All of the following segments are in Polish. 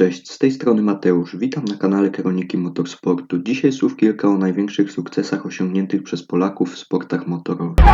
Cześć, z tej strony Mateusz. Witam na kanale Kroniki Motorsportu. Dzisiaj słów kilka o największych sukcesach osiągniętych przez Polaków w sportach motorowych.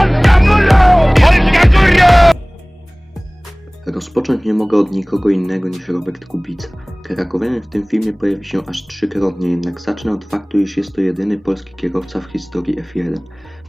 Rozpocząć nie mogę od nikogo innego niż Robert Kubica. Krakowianin w tym filmie pojawi się aż trzykrotnie, jednak zacznę od faktu, iż jest to jedyny polski kierowca w historii F1.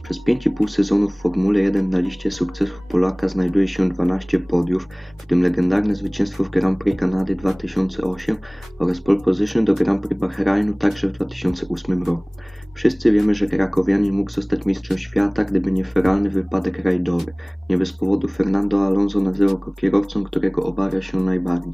Przez 5,5 sezonów w Formule 1 na liście sukcesów Polaka znajduje się 12 podiów, w tym legendarne zwycięstwo w Grand Prix Kanady 2008 oraz pole position do Grand Prix Bahrainu także w 2008 roku. Wszyscy wiemy, że krakowianin mógł zostać mistrzem świata, gdyby nie feralny wypadek rajdowy. Nie bez powodu Fernando Alonso nazywał go kierowcą, którego obawia się najbardziej.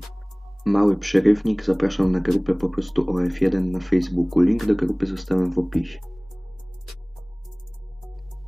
Mały przerywnik, zapraszam na grupę po prostu OF1 na Facebooku. Link do grupy zostawiam w opisie.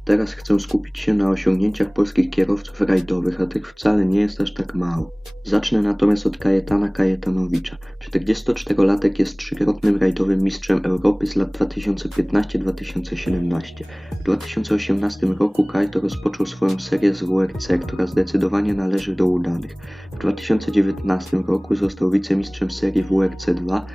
Teraz chcę skupić się na osiągnięciach polskich kierowców rajdowych, a tych wcale nie jest aż tak mało. Zacznę natomiast od Kajetana Kajetanowicza. 44-latek jest trzykrotnym rajdowym mistrzem Europy z lat 2015-2017. W 2018 roku Kajto rozpoczął swoją serię z WRC, która zdecydowanie należy do udanych. W 2019 roku został wicemistrzem serii WRC 2,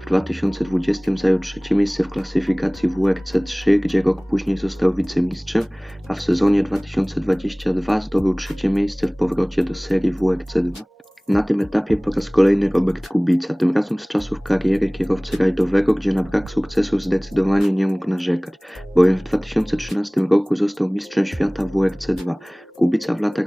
w 2020 zajął trzecie miejsce w klasyfikacji WRC 3, gdzie rok później został wicemistrzem, a w sezonie 2022 zdobył trzecie miejsce w powrocie do serii WRC 2. Na tym etapie po raz kolejny Robert Kubica, tym razem z czasów kariery kierowcy rajdowego, gdzie na brak sukcesów zdecydowanie nie mógł narzekać, bowiem w 2013 roku został mistrzem świata w WRC 2. Kubica w latach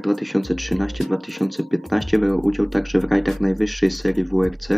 2013-2015 brał udział także w rajdach najwyższej serii WRC,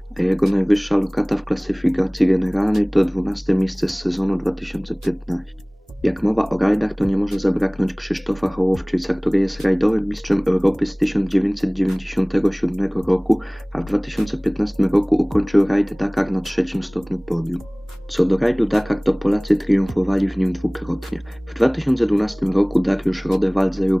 a jego najwyższa lokata w klasyfikacji generalnej to 12 miejsce z sezonu 2015. Jak mowa o rajdach, to nie może zabraknąć Krzysztofa Hołowczyca, który jest rajdowym mistrzem Europy z 1997 roku, a w 2015 roku ukończył rajd Dakar na trzecim stopniu podium. Co do rajdu Dakar, to Polacy triumfowali w nim dwukrotnie. W 2012 roku Dariusz Rodewald zajął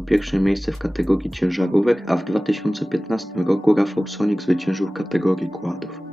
pierwsze miejsce w kategorii ciężarówek, a w 2015 roku Rafał Sonik zwyciężył w kategorii kładów.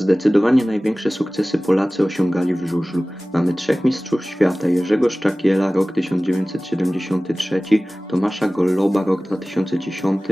Zdecydowanie największe sukcesy Polacy osiągali w żużlu. Mamy trzech mistrzów świata, Jerzego Szczakiela rok 1973, Tomasza Golloba rok 2010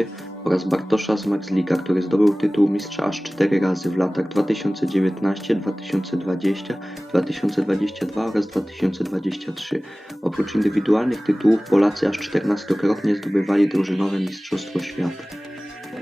oraz Bartosza Zmarzlika, który zdobył tytuł mistrza aż cztery razy w latach 2019, 2020, 2022 oraz 2023. Oprócz indywidualnych tytułów Polacy aż 14-krotnie zdobywali drużynowe Mistrzostwo Świata.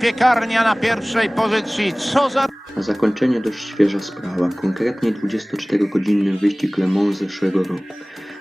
Piekarnia na pierwszej pozycji. Co za Na zakończenie dość świeża sprawa, konkretnie 24-godzinny wyścig Le Mans zeszłego roku.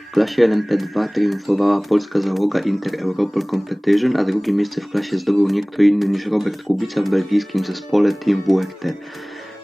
W klasie LMP2 triumfowała polska załoga Inter Europol Competition, a drugie miejsce w klasie zdobył nie kto inny niż Robert Kubica w belgijskim zespole Team WRT.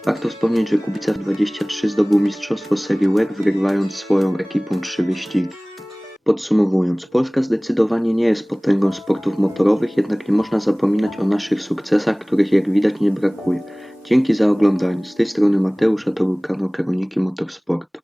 Warto wspomnieć, że Kubica w 23 zdobył mistrzostwo serii WEC, wygrywając swoją ekipą trzy wyścigi. Podsumowując, Polska zdecydowanie nie jest potęgą sportów motorowych, jednak nie można zapominać o naszych sukcesach, których jak widać nie brakuje. Dzięki za oglądanie. Z tej strony Mateusz, a to był kanał Kroniki Motorsportu.